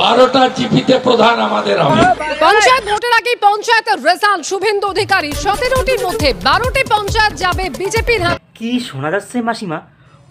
বারোটা জিপিতে প্রধান আমাদের হবে। পঞ্চায়েত ভোটের আগে পঞ্চায়েতের রেজাল্ট শুভেন্দু অধিকারী। সতেরোটির মধ্যে বারোটি পঞ্চায়েত যাবে বিজেপির হাতে কি শোনা যাচ্ছে মাসিমা?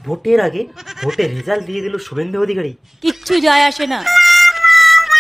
ভোটের আগে ভোটের রেজাল্ট দিয়ে দিল শুভেন্দু অধিকারী। কিচ্ছু যায় আসে না।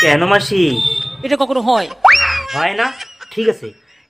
কেন মাসি? এটা কখনো হয়? হয় না? ঠিক আছে।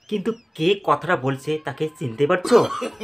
কিন্তু কে কথাটা বলছে তাকে চিনতে পারছ?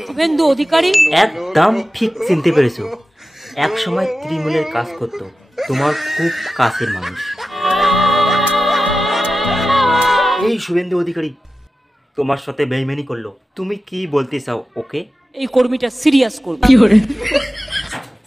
শুভেন্দু অধিকারী? একদম ঠিক চিনতে পেরেছ। এক সময় তৃণমূলের কাজ করতো। তোমার খুব কাছের মানুষ। এই শুভেন্দু অধিকারী তোমার সাথে বেইমানি করল। তুমি কি বলতে চাও ওকে? এই কর্মীটা সিরিয়াস কর্মী।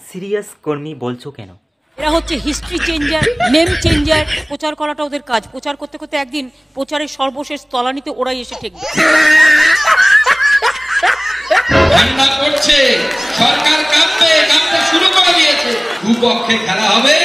সিরিয়াস কর্মী বলছো কেন? এরা হচ্ছে হিস্ট্রি চেঞ্জার নেম চেঞ্জার প্রচার করাটা ওদের কাজ। প্রচার করতে করতে একদিন প্রচারের সর্বশেষ তলানিতে ওরাই এসে ঠেকবে। সরকার দুপক্ষে খেলা হবে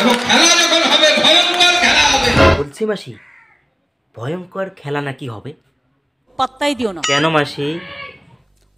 এবং খেলা যখন হবে ভয়ঙ্কর খেলা হবে। বলছি মাসি ভয়ঙ্কর খেলা নাকি হবে? পাত্তাই দিও না। কেন মাসি?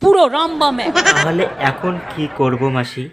পুরো রামবাম তাহলে এখন কি করব মাসি?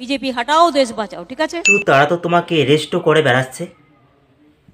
বিজেপি হাটাও দেশ বাঁচাও ঠিক আছে? তো তারা তো তোমাকে রেস্টও করে বেড়াচ্ছে।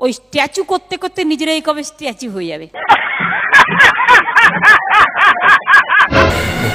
ওই স্ট্যাচু করতে করতে নিজেরাই কবে স্ট্যাচু হয়ে যাবে?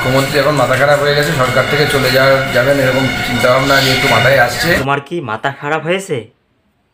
মুখ্যমন্ত্রী এখন মাথা খারাপ হয়ে গেছে সরকার থেকে চলে যাওয়া যাবেন এরকম চিন্তাভাবনা একটু মাথায় আসছে। তোমার কি মাথা খারাপ হয়েছে?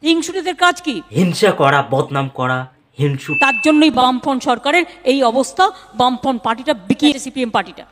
হিংসুটিদের কাজ কি? হিংসা করা বদনাম করা হিংসু তার জন্যই বামফ্রন্ট সরকারের এই অবস্থা বামফ্রন্ট পার্টিটা বিকিয়ে সিপিএম পার্টিটা।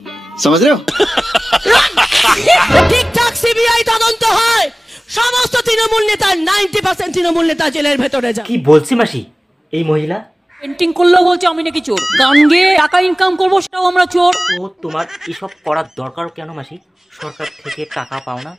সমাজ ঠিকঠাক সিবিআই তদন্ত হয়। সমস্ত তৃণমূল নেতা নাইনটি পার্সেন্ট তৃণমূল নেতা জেলের ভেতরে যায় কি বলছি মাসি? এই মহিলা? পেন্টিং করলেও বলছে আমি নাকি চোর। গান গেয়ে টাকা ইনকাম করব সেটাও আমরা চোর। ও তোমার এসব করার দরকার কেন মাসি? সরকার থেকে টাকা পাও না।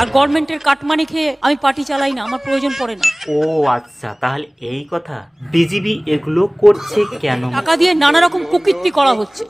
আর গভর্নমেন্টের কাটমানি খেয়ে আমি পার্টি চালাই না আমার প্রয়োজন পড়ে না। ও আচ্ছা তাহলে এই কথা। বিজিবি এগুলো করছে কেন? টাকা দিয়ে নানা রকম কুকীর্তি করা হচ্ছে।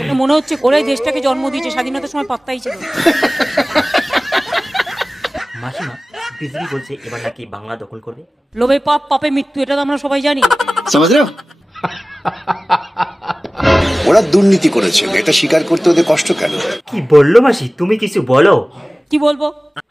মানে মনে হচ্ছে ওরাই দেশটাকে জন্ম দিয়েছে স্বাধীনতার সময় পাত্তাই ছিল মাসিমা বিজিবি বলছে এবার নাকি বাংলা দখল করবে। লোভে পাপ পাপে মৃত্যু এটা তো আমরা সবাই জানি। সমাজ ওরা দুর্নীতি করেছে এটা স্বীকার করতে ওদের কষ্ট কেন? কি বলল মাসি? তুমি কিছু বলো। কি বলব?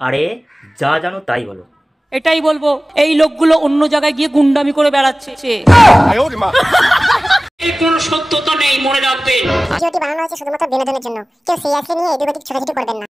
আরে যা জানো তাই বলো। এটাই বলব এই লোকগুলো অন্য জায়গায় গিয়ে গুন্ডামি করে বেড়াচ্ছে। কোন কোনো সত্যতা নেই মনে রাখবেন। ভিডিওটি বানানো হয়েছে শুধুমাত্র বিনোদনের জন্য? কেউ সিরিয়াসলি নিয়ে এদিক ওদিক ছোটাছুটি করবেন না।